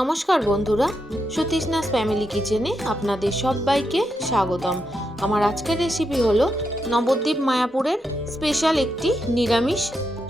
নমস্কার বন্ধুরা সতীশনাথ ফ্যামিলি কিচেনে আপনাদের সবাইকে স্বাগতম। আমার আজকের রেসিপি হলো নবদ্বীপ মায়াপুরের স্পেশাল একটি নিরামিষ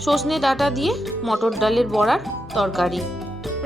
সজনে ডাটা দিয়ে মটর ডালের বড়ার তরকারি।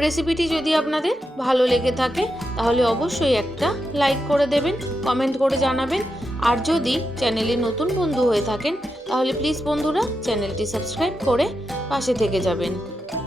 রেসিপিটি যদি আপনাদের ভালো লেগে থাকে, তাহলে অবশ্যই একটা লাইক করে দেবেন কমেন্ট করে জানাবেন। আর যদি চ্যানেলে নতুন বন্ধু হয়ে থাকেন, তাহলে প্লিজ বন্ধুরা চ্যানেলটি সাবস্ক্রাইব করে পাশে থেকে যাবেন।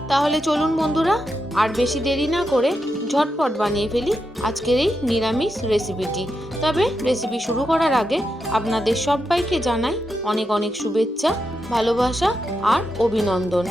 তাহলে চলুন বন্ধুরা, আর বেশি দেরি না করে ঝটপট বানিয়ে ফেলি আজকের এই নিরামিষ রেসিপিটি তবে রেসিপি শুরু করার আগে আপনাদের সবাইকে জানাই অনেক অনেক শুভেচ্ছা, ভালোবাসা আর অভিনন্দন।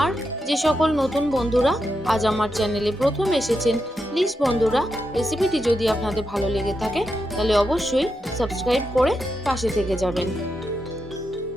আর যে সকল নতুন বন্ধুরা আজ আমার চ্যানেলে প্রথম এসেছেন, প্লিজ বন্ধুরা রেসিপিটি যদি আপনাদের ভালো লেগে থাকে, তাহলে অবশ্যই সাবস্ক্রাইব করে পাশে থেকে যাবেন।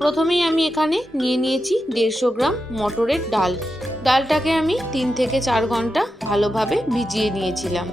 প্রথমেই আমি এখানে নিয়ে নিয়েছি দেড়শো গ্রাম মটরের ডাল। ডালটাকে আমি তিন থেকে চার ঘণ্টা ভালোভাবে ভিজিয়ে নিয়েছিলাম।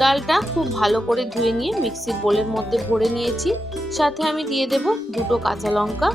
ডালটা খুব ভালো করে ধুয়ে নিয়ে মিক্সির বোলের মধ্যে ভরে নিয়েছি। সাথে আমি দিয়ে দেব দুটো কাঁচা লঙ্কা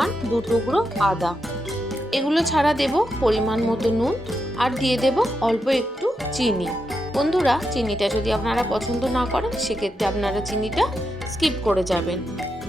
আর দু টুকরো আদা। এগুলো ছাড়া দেব পরিমাণ মতো নুন আর দিয়ে দেব অল্প একটু চিনি। বন্ধুরা, চিনিটা যদি আপনারা পছন্দ না করেন, সেক্ষেত্রে আপনারা চিনিটা স্কিপ করে যাবেন।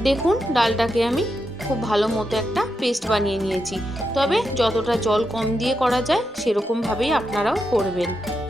দেখুন, ডালটাকে আমি খুব ভালো মতো একটা পেস্ট বানিয়ে নিয়েছি। তবে যতটা জল কম দিয়ে করা যায়, সেরকমভাবেই আপনারাও করবেন।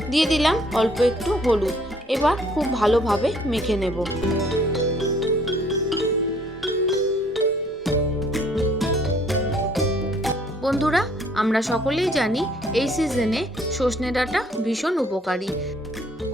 দিয়ে দিলাম অল্প একটু হলুদ। এবার খুব ভালোভাবে মেখে নেব। বন্ধুরা, আমরা সকলেই জানি এই সিজনে সজনে ডাঁটা ভীষণ উপকারী।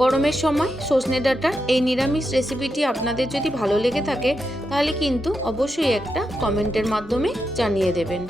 গরমের সময় সজনে ডাঁটার এই নিরামিষ রেসিপিটি আপনাদের যদি ভালো লেগে থাকে, তাহলে কিন্তু অবশ্যই একটা কমেন্টের মাধ্যমে জানিয়ে দেবেন।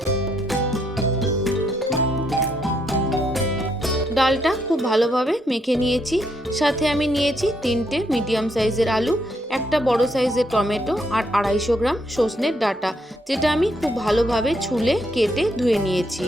ডালটা খুব ভালোভাবে মেখে নিয়েছি। সাথে আমি নিয়েছি তিনটে মিডিয়াম সাইজের আলু, একটা বড় সাইজের টমেটো আর আড়াইশো গ্রাম সজনের ডাটা, যেটা আমি খুব ভালোভাবে ছুলে কেটে ধুয়ে নিয়েছি।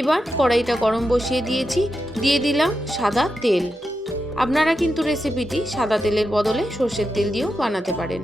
এবার কড়াইটা গরম বসিয়ে দিয়েছি। দিয়ে দিলাম সাদা তেল। আপনারা কিন্তু রেসিপিটি সাদা তেলের বদলে সর্ষের তেল দিয়েও বানাতে পারেন।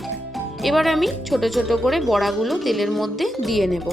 এবার আমি ছোট ছোট করে বড়াগুলো তেলের মধ্যে দিয়ে নেব।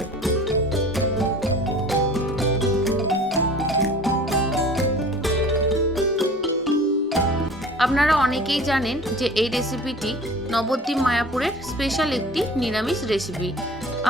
আপনারা অনেকেই জানেন যে এই রেসিপিটি নবদ্বীপ মায়াপুরের স্পেশাল একটি নিরামিষ রেসিপি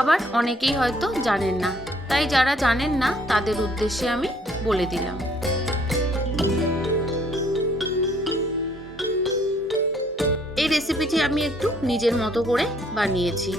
আবার অনেকেই হয়তো জানেন না। তাই যারা জানেন না, তাদের উদ্দেশ্যে আমি বলে দিলাম। আমি একটু নিজের মতো করে বানিয়েছি।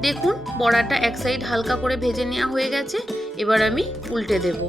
দেখুন, বড়াটা এক সাইড হালকা করে ভেজে নেওয়া হয়ে গেছে, এবার আমি উল্টে দেব।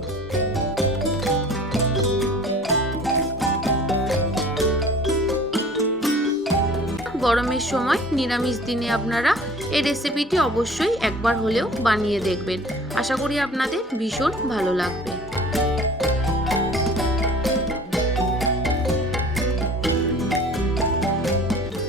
গরমের সময় নিরামিষ দিনে আপনারা এই রেসিপিটি অবশ্যই একবার হলেও বানিয়ে দেখবেন। আশা করি আপনাদের ভীষণ ভালো লাগবে।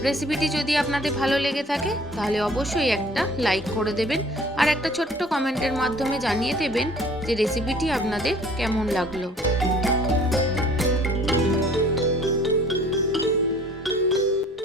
রেসিপিটি যদি আপনাদের ভালো লেগে থাকে, তাহলে অবশ্যই একটা লাইক করে দেবেন আর একটা ছোট্ট কমেন্টের মাধ্যমে জানিয়ে দেবেন যে রেসিপিটি আপনাদের কেমন লাগল।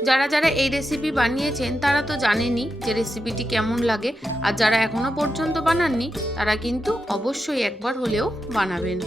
যারা যারা এই রেসিপি বানিয়েছেন, তারা তো জানেনই যে রেসিপিটি কেমন লাগে। আর যারা এখনও পর্যন্ত বানাননি, তারা কিন্তু অবশ্যই একবার হলেও বানাবেন।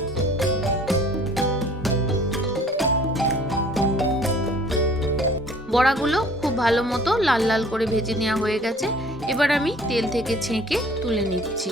বড়াগুলো খুব ভালো মতো লাল লাল করে ভেজে নেওয়া হয়ে গেছে। এবার আমি তেল থেকে ছেঁকে তুলে নিচ্ছি।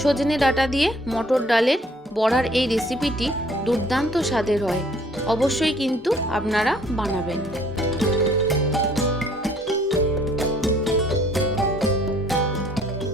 সজনে ডাটা দিয়ে মটর ডালের বড়ার এই রেসিপিটি দুর্দান্ত স্বাদের হয়। অবশ্যই কিন্তু আপনারা বানাবেন।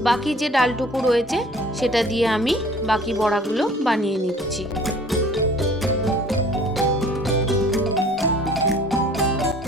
বাকি যে ডালটুকু রয়েছে সেটা দিয়ে আমি বাকি বড়াগুলো বানিয়ে নিচ্ছি।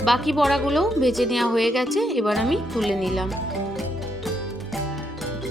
বাকি বড়াগুলো ভেজে নেওয়া হয়ে গেছে, এবার আমি তুলে নিলাম।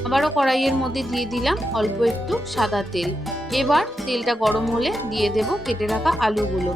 আবারও কড়াইয়ের মধ্যে দিয়ে দিলাম অল্প একটু সাদা তেল। এবার তেলটা গরম হলে দিয়ে দেব কেটে রাখা আলুগুলো।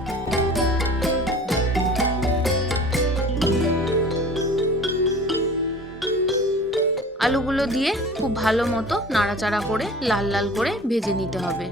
আলুগুলো দিয়ে খুব ভালো মতো নাড়াচাড়া করে লাল লাল করে ভেজে নিতে হবে।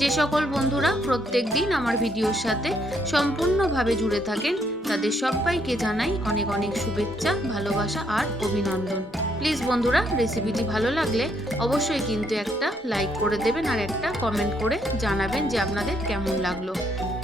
যে সকল বন্ধুরা প্রত্যেক দিন আমার ভিডিওর সাথে সম্পূর্ণভাবে জুড়ে থাকেন, তাদের সবাইকে জানাই অনেক অনেক শুভেচ্ছা, ভালোবাসা আর অভিনন্দন। প্লিজ বন্ধুরা, রেসিপিটি ভালো লাগলে অবশ্যই কিন্তু একটা লাইক করে দেবেন আর একটা কমেন্ট করে জানাবেন যে আপনাদের কেমন লাগল।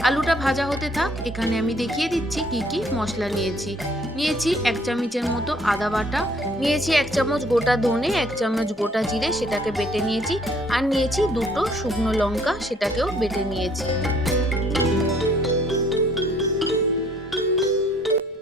আলুটা ভাজা হতে থাক, এখানে আমি দেখিয়ে দিচ্ছি কি কি মশলা নিয়েছি। নিয়েছি এক চামচের মতো আদা বাটা, নিয়েছি এক চামচ গোটা ধনে, এক চামচ গোটা জিরে, সেটাকে বেটে নিয়েছি, আর নিয়েছি দুটো শুকনো লঙ্কা, সেটাকেও বেটে নিয়েছি।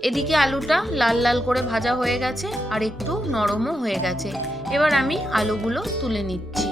এদিকে আলুটা লাল লাল করে ভাজা হয়ে গেছে, আর একটু নরমও হয়ে গেছে। এবার আমি আলুগুলো তুলে নিচ্ছি।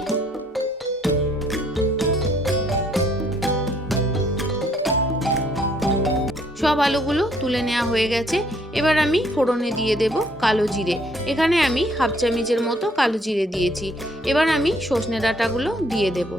সব আলুগুলো তুলে নেওয়া হয়ে গেছে। এবার আমি ফোড়নে দিয়ে দেব কালো জিরে। এখানে আমি হাফ চামিচের মতো কালো জিরে দিয়েছি। এবার আমি সজনে ডাঁটাগুলো দিয়ে দেব।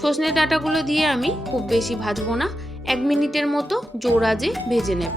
সর্ষে ডাঁটাগুলো দিয়ে আমি খুব বেশি ভাজবো না। এক মিনিটের মতো জোর আজে ভেজে নেব।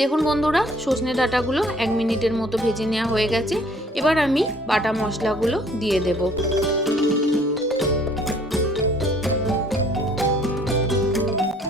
দেখুন বন্ধুরা সজনে ডাঁটাগুলো এক মিনিটের মতো ভেজে নেওয়া হয়ে গেছে। এবার আমি বাটা মশলাগুলো দিয়ে দেব।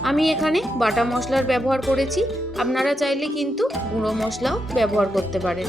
আমি এখানে বাটা মশলার ব্যবহার করেছি। আপনারা চাইলে কিন্তু গুঁড়ো মশলাও ব্যবহার করতে পারেন।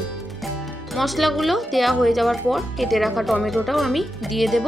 মশলাগুলো দেয়া হয়ে যাওয়ার পর কেটে রাখা টমেটোটাও আমি দিয়ে দেব।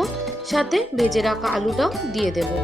সাথে ভেজে রাখা আলুটাও দিয়ে দেবো।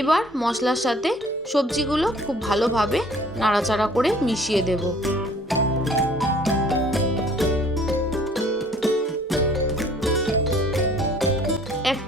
এবার মশলার সাথে সবজিগুলো খুব ভালোভাবে নাড়াচাড়া করে মিশিয়ে দেব।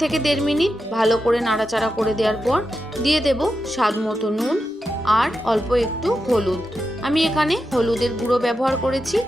থেকে দেড় মিনিট ভালো করে নাড়াচাড়া করে দেওয়ার পর দিয়ে দেব স্বাদ মতো নুন আর অল্প একটু হলুদ। আমি এখানে হলুদের গুঁড়ো ব্যবহার করেছি।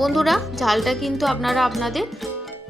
বন্ধুরা, ঝালটা কিন্তু আপনারা আপনাদের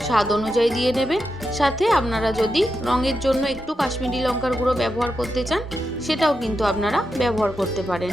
স্বাদ অনুযায়ী দিয়ে নেবেন। সাথে আপনারা যদি রঙের জন্য একটু কাশ্মীরি লঙ্কার গুঁড়ো ব্যবহার করতে চান, সেটাও কিন্তু আপনারা ব্যবহার করতে পারেন।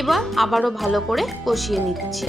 এবার আবারও ভালো করে কষিয়ে নিচ্ছি।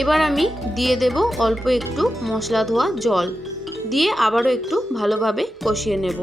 এবার আমি দিয়ে দেব অল্প একটু মশলা ধোয়া জল। দিয়ে আবারও একটু ভালোভাবে কষিয়ে নেব।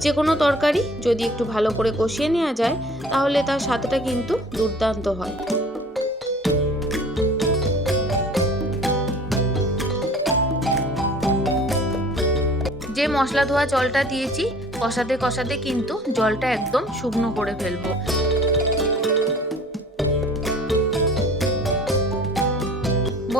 যে কোনো তরকারি যদি একটু ভালো করে কষিয়ে নেওয়া যায়, তাহলে তার স্বাদটা কিন্তু দুর্দান্ত হয়। যে মশলা ধোয়া জলটা দিয়েছি, কষাতে কষাতে কিন্তু জলটা একদম শুকনো করে ফেলব।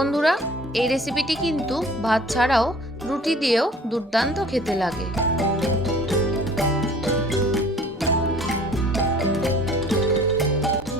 বন্ধুরা, এই রেসিপিটি কিন্তু ভাত ছাড়াও রুটি দিয়েও দুর্দান্ত খেতে লাগে।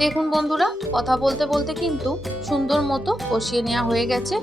দেখুন বন্ধুরা, কথা বলতে বলতে কিন্তু সুন্দর মতো কষিয়ে নেওয়া হয়ে গেছে।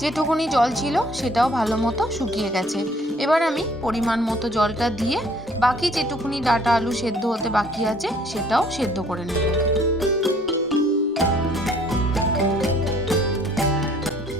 যেটুকুনি জল ছিল সেটাও ভালো মতো শুকিয়ে গেছে। এবার আমি পরিমাণ মতো জলটা দিয়ে বাকি যেটুকুনি ডাটা আলু সেদ্ধ হতে বাকি আছে সেটাও সেদ্ধ করে নেব।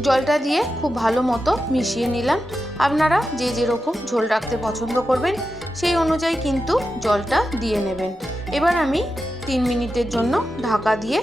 জলটা দিয়ে খুব ভালো মতো মিশিয়ে নিলাম। আপনারা যে যেরকম ঝোল রাখতে পছন্দ করবেন, সেই অনুযায়ী কিন্তু জলটা দিয়ে নেবেন। এবার আমি তিন মিনিটের জন্য ঢাকা দিয়ে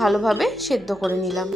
ভালোভাবে সেদ্ধ করে নিলাম।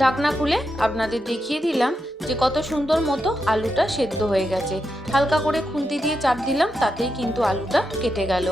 ঢাকনা খুলে আপনাদের দেখিয়ে দিলাম যে কত সুন্দর মতো আলুটা সেদ্ধ হয়ে গেছে। হালকা করে খুন্তি দিয়ে চাপ দিলাম, তাতেই কিন্তু আলুটা কেটে গেল।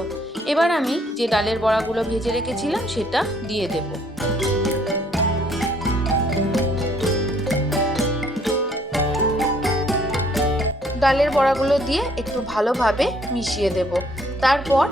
এবার আমি যে ডালের বড়াগুলো ভেজে রেখেছিলাম, সেটা দিয়ে দেব। ডালের বড়াগুলো দিয়ে একটু ভালোভাবে মিশিয়ে দেব। তারপর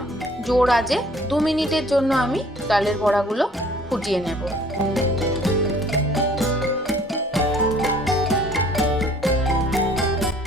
জোর আজে দু মিনিটের জন্য আমি ডালের বড়াগুলো ফুটিয়ে নেব।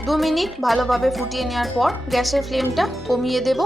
দু মিনিট ভালোভাবে ফুটিয়ে নেওয়ার পর গ্যাসের ফ্লেমটা কমিয়ে দেব,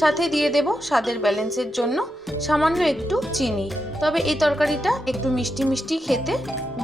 সাথে দিয়ে দেব স্বাদের ব্যালেন্সের জন্য সামান্য একটু চিনি। তবে এই তরকারিটা একটু মিষ্টি মিষ্টি খেতে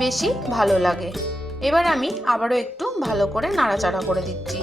বেশি ভালো লাগে। এবার আমি আবারও একটু ভালো করে নাড়াচাড়া করে দিচ্ছি।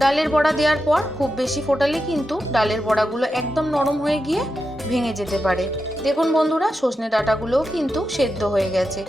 ডালের বড়া দেওয়ার পর খুব বেশি ফোটালে কিন্তু ডালের বড়াগুলো একদম নরম হয়ে গিয়ে ভেঙে যেতে পারে। দেখুন বন্ধুরা, সজনে ডাঁটাগুলোও কিন্তু সেদ্ধ হয়ে গেছে।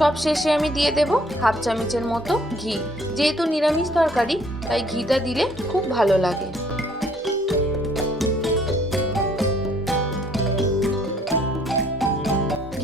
সব শেষে আমি দিয়ে দেব হাফ চামচের মতো ঘি। যেহেতু নিরামিষ তরকারি, তাই ঘিটা দিলে খুব ভালো লাগে।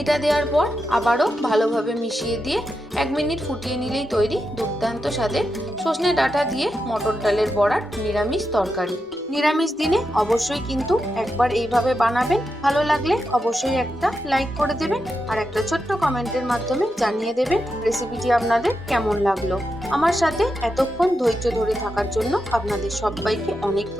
ঘিটা দেওয়ার পর আবারও ভালোভাবে মিশিয়ে দিয়ে এক মিনিট ফুটিয়ে নিলেই তৈরি দুর্দান্ত স্বাদের সজনে ডাঁটা দিয়ে মটর ডালের বড়ার নিরামিষ তরকারি। নিরামিষ দিনে অবশ্যই কিন্তু একবার এইভাবে বানাবেন। ভালো লাগলে অবশ্যই একটা লাইক করে দেবেন আর একটা ছোট্ট কমেন্টের মাধ্যমে জানিয়ে দেবেন রেসিপিটি আপনাদের কেমন লাগল। আমার সাথে এতক্ষণ ধৈর্য ধরে থাকার জন্য আপনাদের সবাইকে অনেক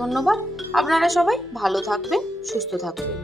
ধন্যবাদ। আপনারা সবাই ভালো থাকবেন, সুস্থ থাকবেন।